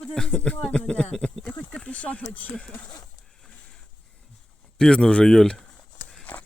Куди не знімай мене? Ти хоч капюшон очі. Пізно вже, Юль.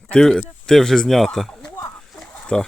Ти, ти вже знята. Так.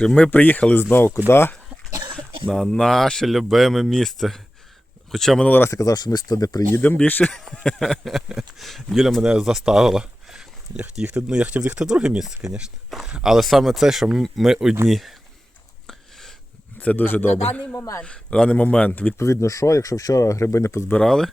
Ми приїхали знову куди? На наше любиме місце. Хоча минулий раз я казав, що ми сюди не приїдемо більше. Юля мене заставила. Я хотів їхати, ну, я хотів їхати в друге місце, звісно. Але саме це, що ми одні. Це дуже На добре. даний момент. На даний момент. Відповідно, що, якщо вчора гриби не позбирали,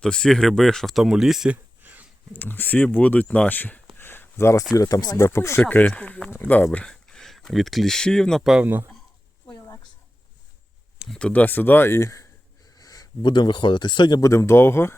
то всі гриби, що в тому лісі, всі будуть наші. Зараз Юля там Ой, себе попшикає. Добре. Від кліщів, напевно, туди-сюди і будемо виходити. Сьогодні будемо довго.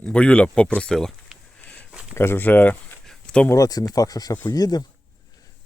Бо Юля попросила. Каже, вже в тому році не факт, що ще поїдемо.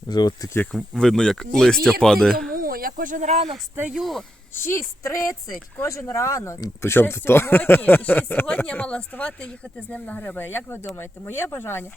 Вже от такі, як видно, як Не листя вірте падає. йому, я кожен ранок стаю 6.30, кожен ранок. Причому ще тут то? сьогодні, і ще сьогодні я мала вставати і їхати з ним на гриби. Як ви думаєте, моє бажання?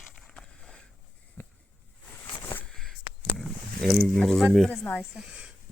Я не А тепер розумію. признайся.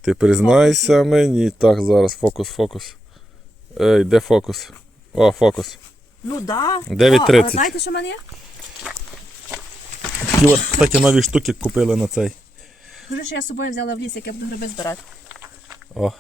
Ти признайся мені. Так, зараз фокус, фокус. Ей, де фокус? О, фокус. Ну да. 9.30. О, але знаєте, що в мене є? Ті от, кстати, нові штуки купили на цей. Дуже що я з собою взяла в ліс, як я буду гриби збирати. О.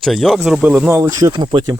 Чайок зробили, ну але чайок ми потім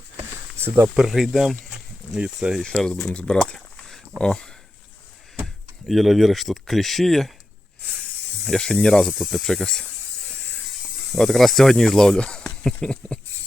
сюди перейдемо і це і ще раз будемо збирати. О. Юля вірить, що тут кліщі є. Я ще ні разу тут не пшикався. От якраз сьогодні і зловлю.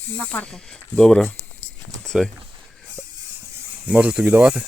На карту. Добре. Цей. Можу тобі давати?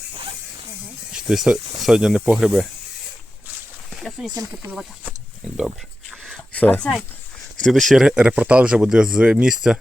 Ти сьогодні не по гриби? Я сьогодні сімки позвати. Добре. А Все. цей. Слідуючий ре- репортаж вже буде з місця.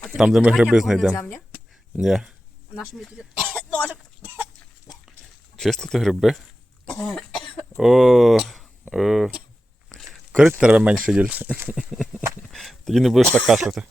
А Там, де ми гриби знайдемо. ні? Ні. Нашому ютубі. Ножик. Чистити гриби? О, о. Корити треба менше, Юль. Тоді не будеш так кашляти.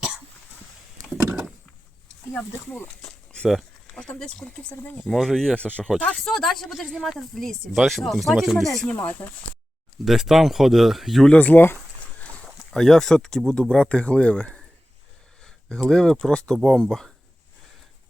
Я вдихнула. Все. Ось там десь кульки всередині. Може є все, що хочеш. Так, все, далі будеш знімати в лісі. Далі Все, будемо знімати в мене лісі. знімати. Десь там ходить Юля зла, а я все-таки буду брати гливи. Гливи просто бомба.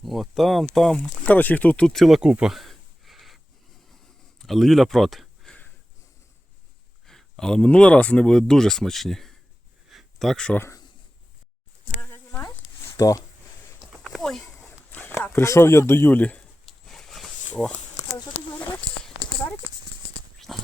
От там, там. Коротше, їх тут, тут ціла купа. Але Юля проти. Але минулий раз вони були дуже смачні. Так що, Ти вже знімаєш? та. Ой. Прийшов я до Юлі. О. Але що ти зробиш?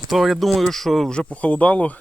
То я думаю, що вже похолодало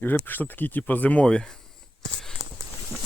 і вже пішли такі, типу, зимові.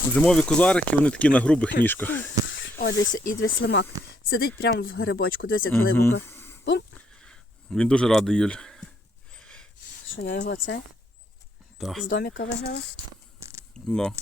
Зимові козарики, вони такі на грубих ніжках. О, дивись, і дивись слимак. Сидить прямо в грибочку, дивись, як глибоко. Бум. Він дуже радий, Юль. Що я його це Так. з доміка вигнала? Ну.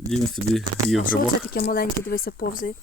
Він собі їв Що це таке маленьке, дивися, повзає?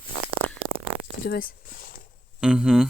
Дивись. Угу.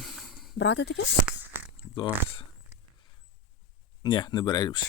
Брати таке? Зараз. Ні, не бере ліпше.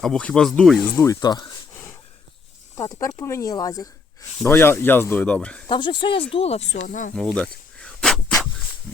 Або хіба здуй, здуй, так. Та, тепер по мені лазять. Давай я, я здую, добре. Та вже все, я здула, все, на. Молодець.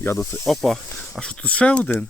Я до це. Опа. А що тут ще один?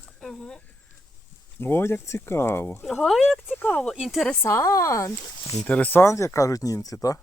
О, як цікаво. Ой, як цікаво. Інтересант. Інтересант, як кажуть німці, так?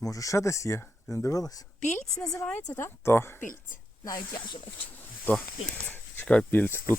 Може ще десь є? Ти не дивилась? Пільць називається, так? Так, Пільць. Навіть я вже вивчила. так. Пільць. Чекай, пільць тут.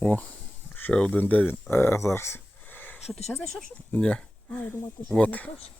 О, ще один, де він? Е, зараз. Що, ти ще знайшов щось? Ні. А, я думала, ти Вот. знайшов.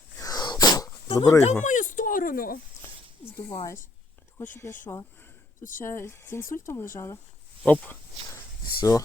Забери ну, його. в мою сторону. Здуваєш. Ти хочеш, щоб я що? Тут ще з інсультом лежала? Оп. Все.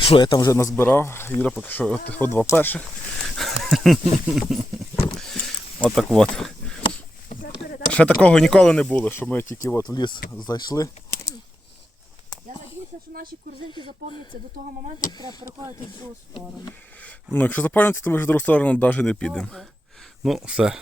Що я там вже назбирав? Юра поки що от, от два перших. от так от. Ще такого ніколи не було, що ми тільки от в ліс зайшли. Я надіюся, що наші корзинки заповняться до того моменту, як треба переходити в другу сторону. Ну, якщо запалюється, то ми ж в другу сторону навіть не підемо. Ну, все.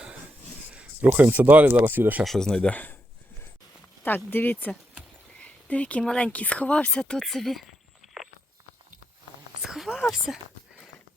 Рухаємося далі, зараз Юля ще щось знайде. Так, дивіться. Диви, який маленький сховався тут собі. Сховався.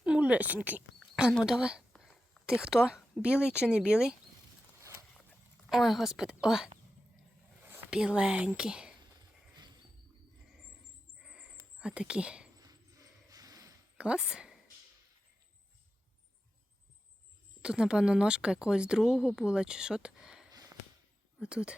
Мулесенький. А ну давай. Ти хто? Білий чи не білий? Ой, господи, о. Біленький. А такий Клас. Тут, напевно, ножка якогось другого була, чи що. Отут.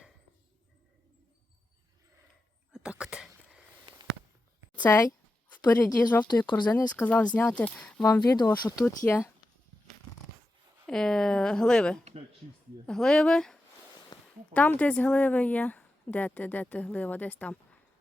Отак от. Цей впереді жовтої корзини сказав зняти вам відео, що тут є е, гливи. Гливи. Там десь гливи є. Де ти, де ти глива? Десь там.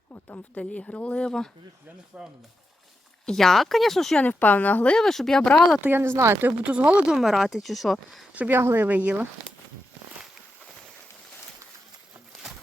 От там вдалі глива. Я не впевнений. Я, звісно, що я не впевнена. Гливи, щоб я брала, то я не знаю, то я буду з голоду вмирати чи що, щоб я гливи їла.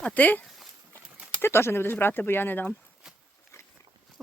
А ти? Ти теж не будеш брати, бо я не дам.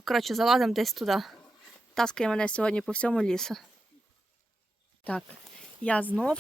Коротше, залазимо десь туди. Таскає мене сьогодні по всьому лісу. Так, я знов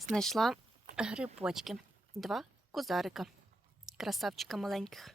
знайшла грибочки. Два козарика. Красавчика маленьких.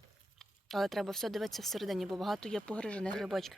Але треба все дивитися всередині, бо багато є погрижених грибочків.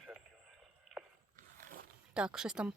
Так, щось там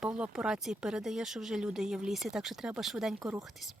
Павло по рації передає, що вже люди є в лісі, так що треба швиденько рухатись.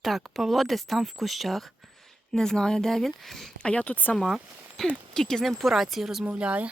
Так, Павло десь там в кущах. Не знаю, де він. А я тут сама. Тільки з ним по рації розмовляю.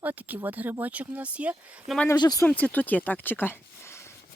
Ось такий от грибочок у нас є. Ну, у мене вже в сумці тут є. Так, чекай.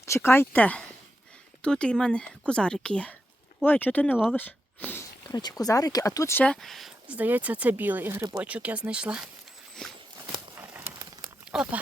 Чекайте. Тут і в мене кузарики є. Ой, чого ти не ловиш? Коротше, кузарики, а тут ще, здається, це білий грибочок я знайшла. Опа.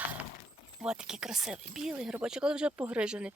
Ось такий красивий білий грибочок, але вже погрижений.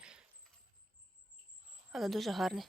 Але дуже гарний.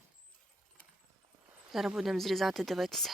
Зараз будемо зрізати, дивитися.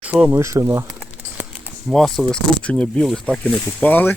Що ми ще на масове скупчення білих так і не попали.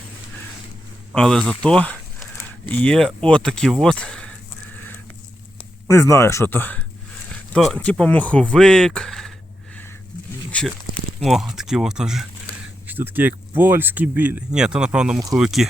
Але зато є отакі от. Не знаю, що то. То типа моховик. Чи. О, такі от теж. Чи то такі як польські білі. Ні, то напевно моховики.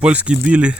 Польські білі.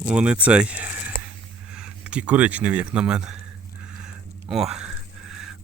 Вони цей. Такі коричневі, як на мене. О.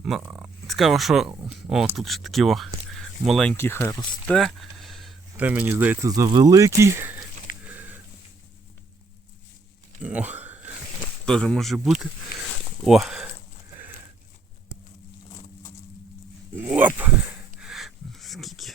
Ну, цікаво, що о, тут ще такий о, маленький хай росте. Те мені здається за великий. О, теж може бути. О. Оп. Скільки.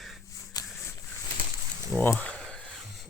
О.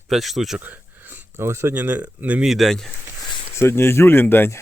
5 штучок. Але сьогодні не, не мій день. Сьогодні Юлін день.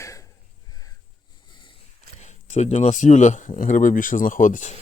Сьогодні у нас Юля гриби більше знаходить.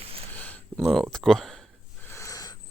Ну, тако.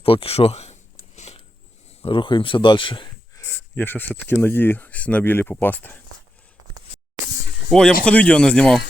Поки що рухаємося далі. Я ще все-таки надіюсь на білі попасти. О, я походу відео не знімав.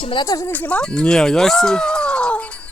Чи мене теж не знімав? Ні, я ж собі.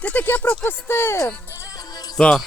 Ти таке пропустив. Так.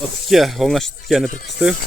От таке, головне, що таке я не пропустив.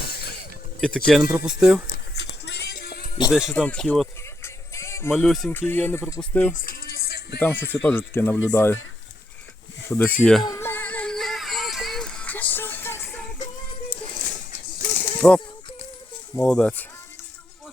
І таке я не пропустив. І де ще там такі от малюсінькі я не пропустив. І там щось я теж таке наблюдаю. Що десь є. Оп! Молодець. О,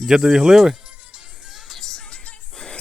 є гливи?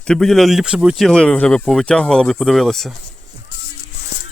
Ти б Юля ліпше б ті гливи вже би повитягувала б і подивилася.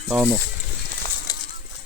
А ну.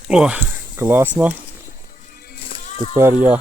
О, класно. Тепер я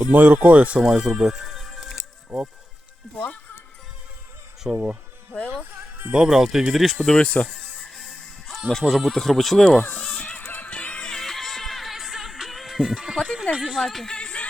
одною рукою все маю зробити. Оп, Бо, що во. гливо. Добре, але ти відріж, подивися. Вона ж може бути хробочлива. Хочеш мене знімати?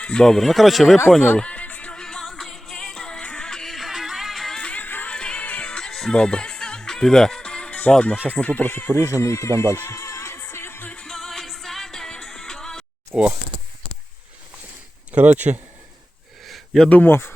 Добре, ну коротше, ви поняли. Добре. Піде. Ладно, зараз ми тут трохи поріжемо і підемо далі. О. Коротше, я думав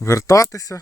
вертатися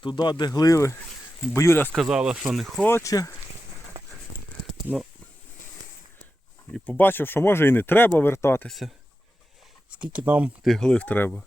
туди, де гливи. Бо Юля сказала, що не хоче. Ну, і побачив, що може і не треба вертатися. Скільки нам тих глив треба?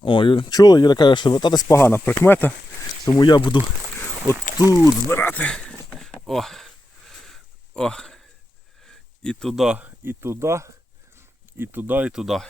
О, чули, Юля каже, що вертатись погана прикмета, тому я буду отут збирати. О. О. І туди, і туди, і туди, і туди.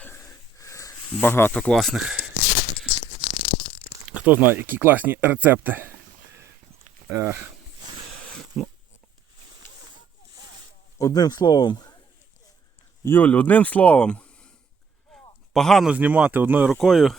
Багато класних. Хто знає, які класні рецепти. Е, ну, одним словом. Юль, одним словом. Погано знімати одною рукою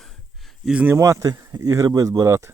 і знімати, і гриби збирати.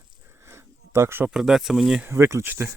Так що прийдеться мені виключити.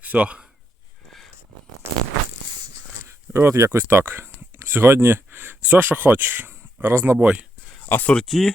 Все. І от якось так. Сьогодні все, що хочеш. Разнобой. Асорті,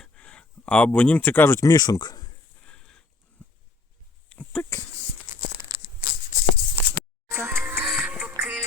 або німці кажуть мішунг.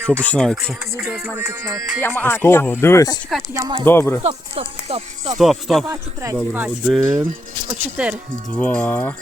Що починається? Відео з мене починає. Я А з кого? Дивись. Чекайте, я маю. Добре. Стоп, стоп, стоп, стоп. Стоп, стоп. Я бачу третій, Добре, бачу. один, О, чотири. два.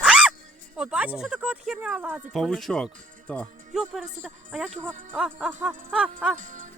От бачиш, що така от херня лазить? Павучок. Так. Йо, пересида. А як його? А, а, а, а, а.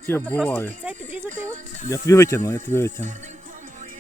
Треба буває. під підрізати його. Я тобі витягну, я тобі витягну.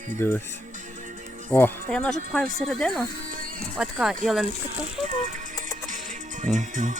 Дивись. О, Та я ножик пхаю всередину. Ось така ялиночка. то. угу.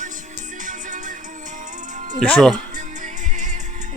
І що?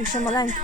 І ще маленький.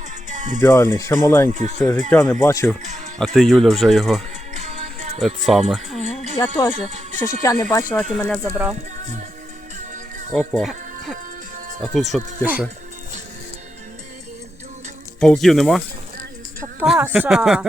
Ідеальний, ще маленький, ще життя не бачив, а ти, Юля, вже його це саме. Угу. Я теж. Ще життя не бачила, ти мене забрав. Опа. А тут що таке ще? Пауків нема? Папаша!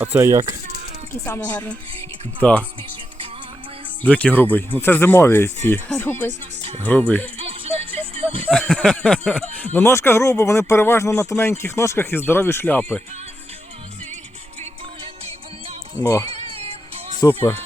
А це як? Такий самий гарний. Так. Дикий грубий. Ну це зимові ці. Грубий. Грубий. ну ножка груба, вони переважно на тоненьких ножках і здорові шляпи. О, супер.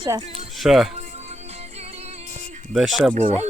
Ще. Ще. Де ще було?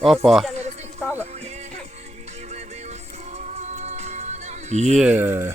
Опа. Є.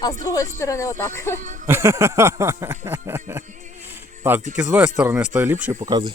А з другої сторони отак. Так, тільки з одної сторони стає ліпше і показуй.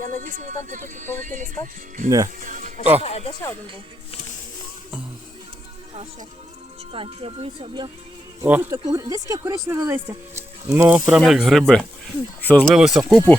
Я надіюсь, мені там такі павуки не скачуть. Ні. А А. чекай, а де ще один був? А, ще. Чекай, я боюся, б я... О. Тут таку... Десь таке коричневе листя. Ну, прям як гриби. Все злилося в купу.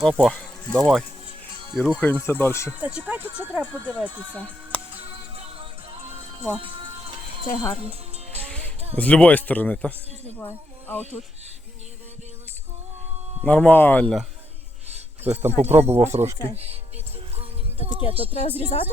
Опа, давай. І рухаємося далі. Та чекай, тут ще треба подивитися. О, це гарно. З любої сторони, так? з любої. А отут? Нормально. Хтось там попробував трошки. Та таке, то треба зрізати?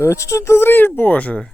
Е, Чуть-чуть дозрієш, боже.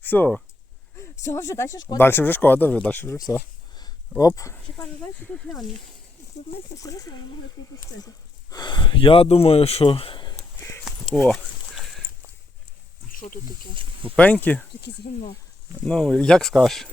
Все. Всього вже далі шкода. Далі вже шкода, вже далі вже все. Оп. Чекай, ну знаєш, що тут гляну. Тут ми серйозно не могли пропустити. Я думаю, що. О, Що тут таке? пупеньки. Таке згінно. Ну, як скажеш.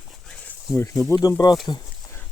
Ми їх не будемо брати.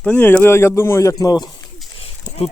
Та ні, я, я, я думаю, як на. Тут.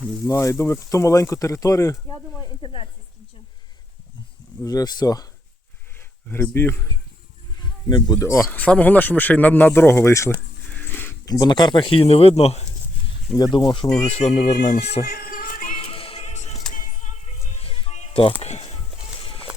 Не знаю, я думаю, як ту маленьку територію Я думаю, інтернет скінчив. вже все. Грибів не буде. О, саме головне, що ми ще й на, на дорогу вийшли. Бо на картах її не видно. Я думав, що ми вже сюди не вернемося. Так.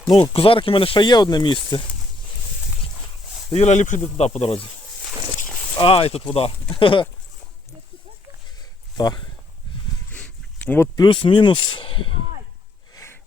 Ну, козарки в мене ще є одне місце. Юля ліпше йде туди по дорозі. А, і тут вода. Так. От плюс-мінус.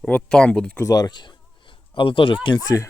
От там будуть козарки. Але теж в кінці.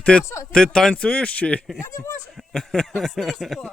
Ти, ти, ти танцюєш чи? Я не можу. Слизько.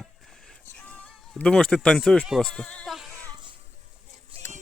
Думаєш, ти танцюєш просто? Так.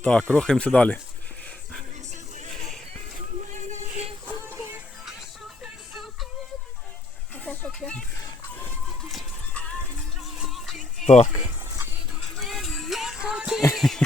Так, рухаємося далі. Так.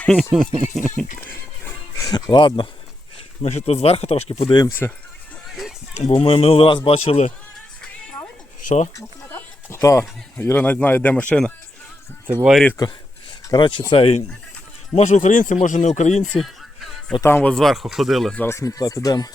Ладно. Ми ще тут зверху трошки подивимося. Бо ми минулий раз бачили. Що? Так, Юра знає, де машина. Це буває рідко. Коротше, це може українці, може не українці. Отам от зверху ходили. Зараз ми туди підемо.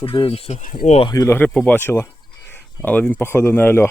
Подивимося. О, Юля гриб побачила. Але він, походу, не альо.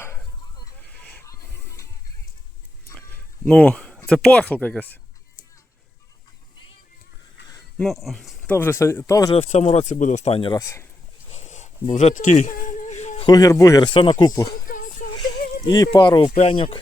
Ну, це порхалка якась. Ну, то вже, то вже в цьому році буде останній раз. Бо вже такий Хугер-бугер, все на купу. І пару пеньок,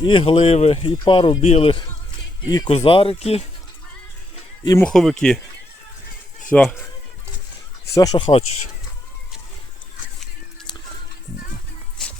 і гливи, і пару білих, і козарики, і муховики. Все. Все, що хочеш.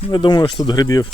Ну, я думаю, що тут грибів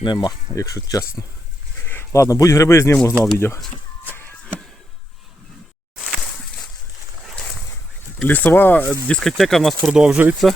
нема, якщо чесно. Ладно, будь гриби зніму знову відео. Лісова дискотека в нас продовжується.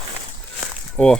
О.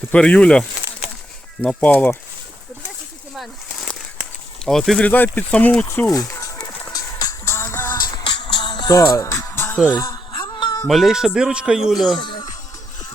Тепер Юля напала. Подивися, скільки мене. Але ти зрізай під саму цю. Так, цей. Малейша дирочка, Юля.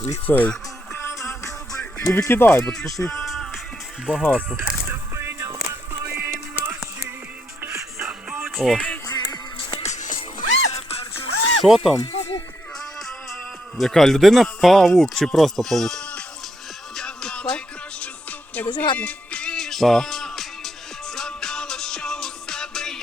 І цей. І викидай, бо тут багато. О. Що там? Яка людина павук чи просто павук? Я дуже гарно. Так.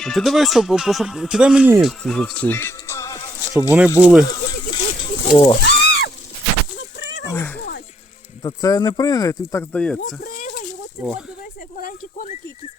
Ну, Ти дивись, щоб, щоб кидай мені ці вже всі. Щоб вони були. О. Та це не пригає, тобі так здається. Пригаю, от О. от дивися, як маленькі коники якісь.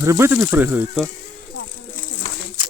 Гриби тобі пригають, так?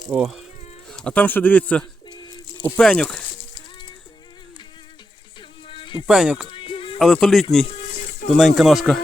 О. А там що дивіться. Опеньок. Опеньок. Але то літній. Тоненька ножка.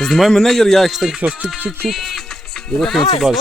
Знімай мене, Юр, я їх так щось чик-чик-чик. І рухаємося далі.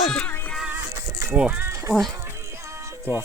О, Ой. так.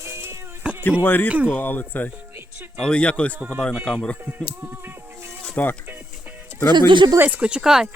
Такі буває рідко, але цей. Але я колись попадаю на камеру. Так. Щось Треба дуже близько, чекай.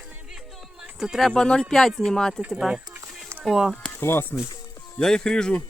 То треба 0,5 знімати тебе. О, Класний. Я їх ріжу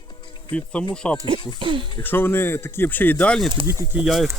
під саму шапочку. Якщо вони такі взагалі ідеальні, тоді тільки я їх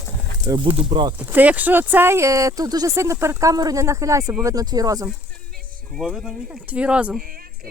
е, буду брати. ти якщо цей, е, то дуже сильно перед камерою не нахиляйся, бо видно твій розум. Кого видно мій? Твій розум.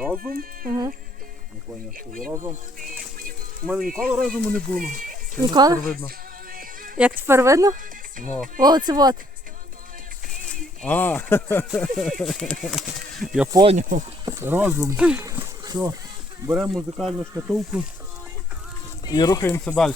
Розум? Угу. Не поняв, що за розум. У мене ніколи розуму не було. Ніколи? тепер видно. Як тепер видно? О. О, це от. А, я поняв. Розум. Все, беремо музикальну шкатулку і рухаємося далі.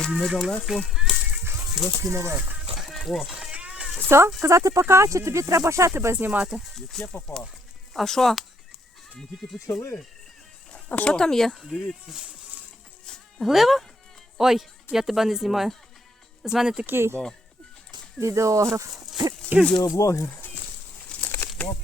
От Недалеко, трошки наверх. О, Все, казати пока, чи тобі треба ще тебе знімати? яке папа. А що? Ми тільки почали. А що там є? Дивіться. Глива? Ой, я тебе не знімаю. З мене такий Да. Відеограф. Відеоблогер. Оп.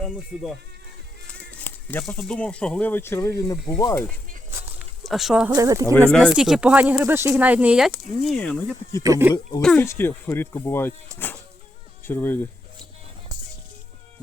А ну сюди. Я просто думав, що гливи червиві не бувають. А що, гливи такі А нас- виявляється- настільки погані гриби, що їх навіть не їдять? Ні, ну є такі там ли- лисички рідко бувають червиві.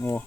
О.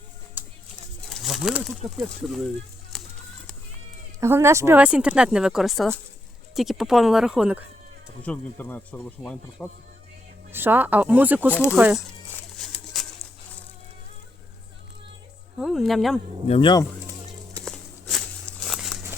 Гливи тут капець червиві. Головне, щоб я весь інтернет не використала. Тільки поповнила рахунок. А при чому інтернет? Що робиш онлайн трансляцію? Що? А музику слухаю. Ням-ням. Ням-ням.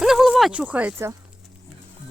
Мене голова чухається.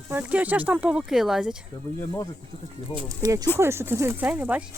У мене таке ощущення, там павуки лазять. У тебе є ножик, і ти такий голову. Та я чухаю, що ти цей не бачиш.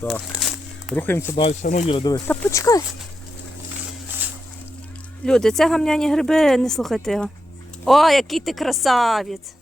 Так. Рухаємося далі. Ну, Юра, дивись. Та почекай. Люди, це гамняні гриби, не слухайте його. О, який ти красавець!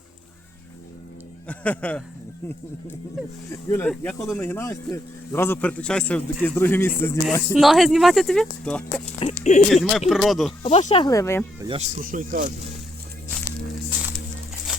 Юля, я коли нагинаюсь, ти зразу переключайся в якесь друге місце знімаєш. Ноги знімати тобі? Так. Ні, знімай природу. Або ще гливи. Та я ж що й кажу.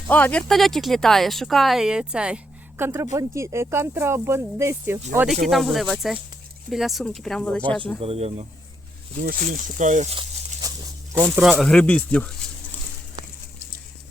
О, вертольотик літає, шукає цей контрабанді... е, контрабандистів. Я От який там глива, це біля сумки прям Я бачу величезна. здоровенно. Думаю, що він шукає контрагребістів.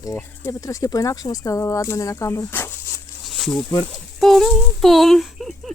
О, Я би трошки по-інакшому сказала, ладно, не на камеру. Супер. Пум-пум.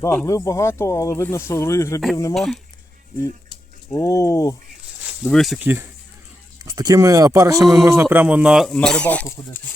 Так, глив багато, але видно, що других грибів нема. І. О, дивись які. З такими опаришами можна прямо на, на рибалку ходити.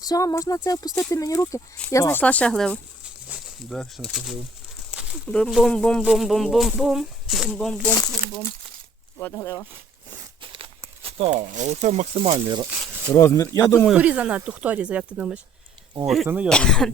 Все, можна це опустити мені руки. Я Так. знайшла ще гливу. Де ще не гливи? Бум-бум-бум-бум-бум-бум. Бум-бум-бум-бум-бум. От глива. Так, але це максимальний розмір. Я а думаю. тут порізана, то хто різав, як ти думаєш? О, це не я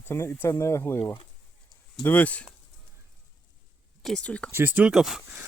це не, це не глива. Дивись, Чистюлька. чистюлька.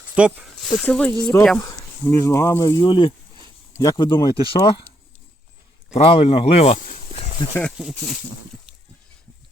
Стоп. Поцілуй її Стоп. прям. Між ногами в Юлі. Як ви думаєте, що? Правильно, глива.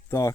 так.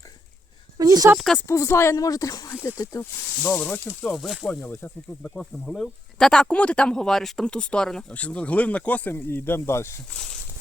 Мені шапка сповзла, я не можу тримати тут. Добре, в общем, все, ви поняли. Зараз ми тут накосимо глив. Та-та, кому ти там говориш, там ту сторону? В общем, тут глив накосимо і йдемо далі.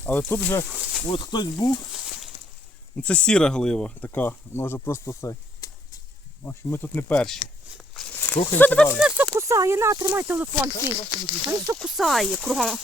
Але тут вже от хтось був. Ну, Це сіра глива така, вона вже просто цей. Ми тут не перші. Що тебе далі. все кусає? На, тримай телефон свій. Мене все кусає кругом.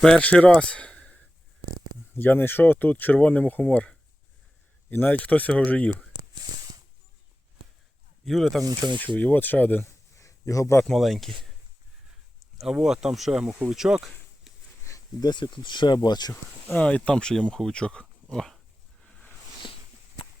Перший раз я знайшов тут червоний мухомор. І навіть хтось його вже їв. Юля там нічого не чує. І от ще один. Його брат маленький. А от там ще муховичок. Десь я тут ще бачив. А, і там ще є муховичок. О.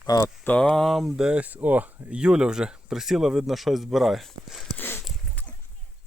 А там десь. О, Юля вже присіла, видно, щось збирає.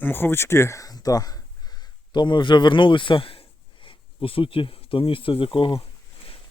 Муховички, так. То ми вже вернулися по суті, в то місце, з якого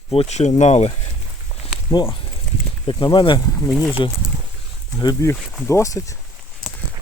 починали. Ну, як на мене, мені вже грибів досить.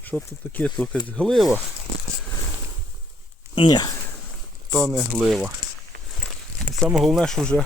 Що тут таке? Тут якась глива. Ні, то не глива. І саме головне, що вже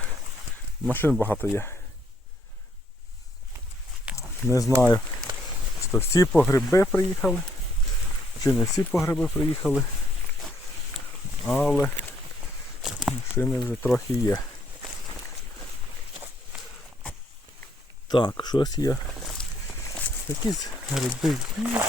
машин багато є. Не знаю, то всі по гриби приїхали, чи не всі по гриби приїхали. Але Машини вже трохи є. Так, щось є. Якісь гриби є.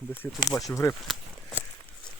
Десь я тут бачу гриб.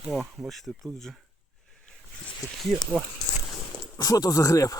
О, бачите, тут щось таке. О! Що то за гриб?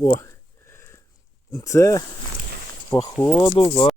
О! Це походу за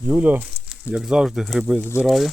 Юля, як завжди, гриби збирає.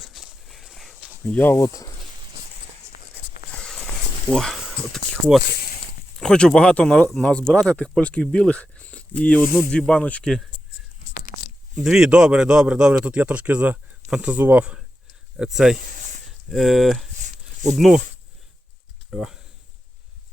Я от о, от таких от. Хочу багато на- назбирати тих польських білих і одну-дві баночки. Дві, добре, добре, добре. Тут я трошки зафантазував е, цей. Е, одну.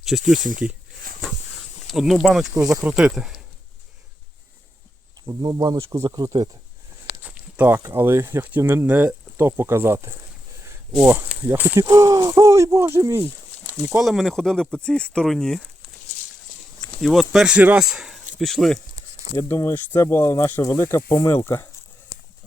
Чистюсінький. Одну баночку закрутити. Одну баночку закрутити. Так, але я хотів не, не то показати. О, я хотів. Ой, боже мій! Ніколи ми не ходили по цій стороні. І от перший раз пішли. Я думаю, що це була наша велика помилка,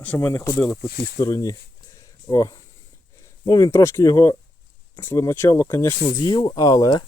що ми не ходили по цій стороні. О. Ну він трошки його слимачело, звісно, з'їв, але.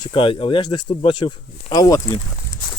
Чекай, але я ж десь тут бачив. А от він.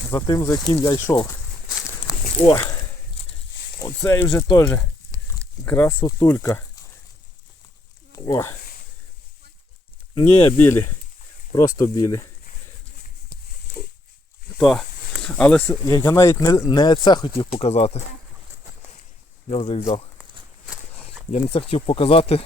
За тим, за яким я йшов. О! Оцей вже теж красотулька. О. Ні, білі. Просто білі. Та. Але я, навіть не, не це хотів показати. Я вже взяв. Я не це хотів показати.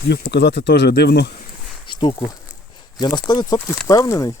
Хотів показати теж дивну штуку. Я на 100% впевнений,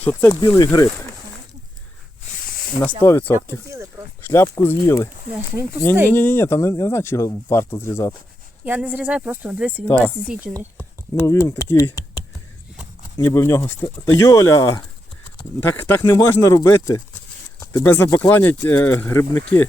що це білий гриб. На 100%. Шляпку з'їли. Він Ні, ні, ні, ні, там не, не знаю, чи його варто зрізати. Я не зрізаю, просто дивись, він Так. весь з'їджений. Ну він такий, ніби в нього ст- Та Йоля! Так, так не можна робити. Тебе забакланять е, грибники.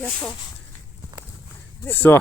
Я що? Все.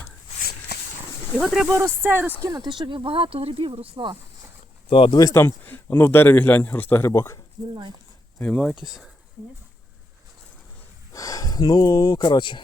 Його треба роз це розкинути, щоб багато грибів росло. Та, дивись там, ну в дереві глянь, росте грибок. Зі мною. Гімно якесь. Ні. Ну, коротше.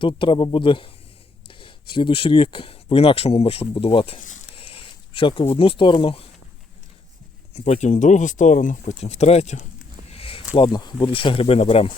Тут треба буде слідуючий рік по-інакшому маршрут будувати. Спочатку в одну сторону, потім в другу сторону, потім в третю. Ладно, будуть ще гриби наберемо.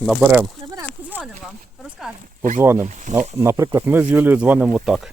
Наберемо. Подзвонимо вам, розкажемо. Подзвонимо. Наприклад, ми з Юлією дзвонимо отак.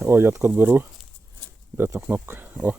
О, я так от беру. Де там кнопка? О.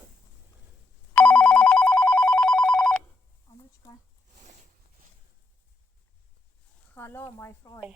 Hallo, my friend.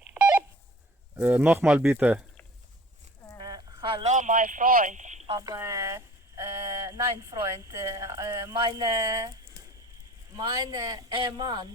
Е, Нохмаль біте. Hallo, my friend. Aber, äh, nein, Freund, äh, äh, meine, meine Ehemann.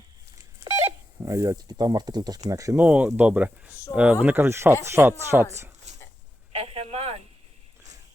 А я тільки там артикль трошки інакший. Ну, добре. Е, вони кажуть шац, шац, шац. Ehemann.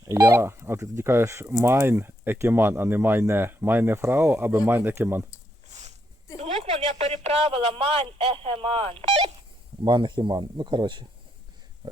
Я, а ти тоді кажеш майн екеман, а не майне. Майне фрау, або майн екеман. Ти глухман, я переправила, mein Ehemann. Майн екеман. Ну, коротше.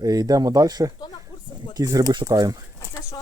Е, Йдемо далі. Хто на курси ходить? Якісь гриби шукаємо. А це що?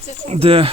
Це що? Де?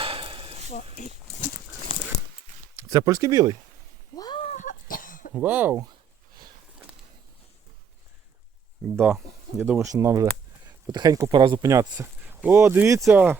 Це польський білий. Вау! Да. Я думаю, що нам вже потихеньку пора зупинятися. О, дивіться!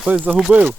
Хтось загубив.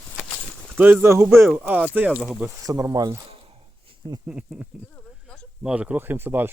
Хтось загубив. А, це я загубив. Все нормально. Ножик, рухаємося далі.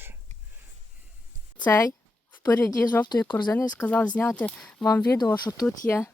Цей впереді жовтої корзини сказав зняти вам відео, що тут є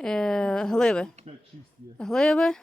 е, гливи. Гливи.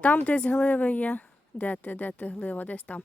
Там десь гливи є. Де ти, де ти глива? Десь там.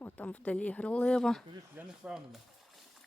От там вдалі глива. Я не впевнений.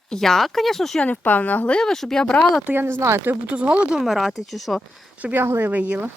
Я, звісно, що я не впевнена. Гливи, щоб я брала, то я не знаю, то я буду з голоду вмирати чи що, щоб я гливи їла.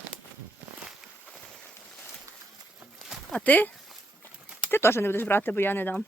А ти? Ти теж не будеш брати, бо я не дам.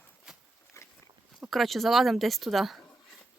Коротше, залазимо десь туди.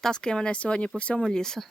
Таскає мене сьогодні по всьому лісу.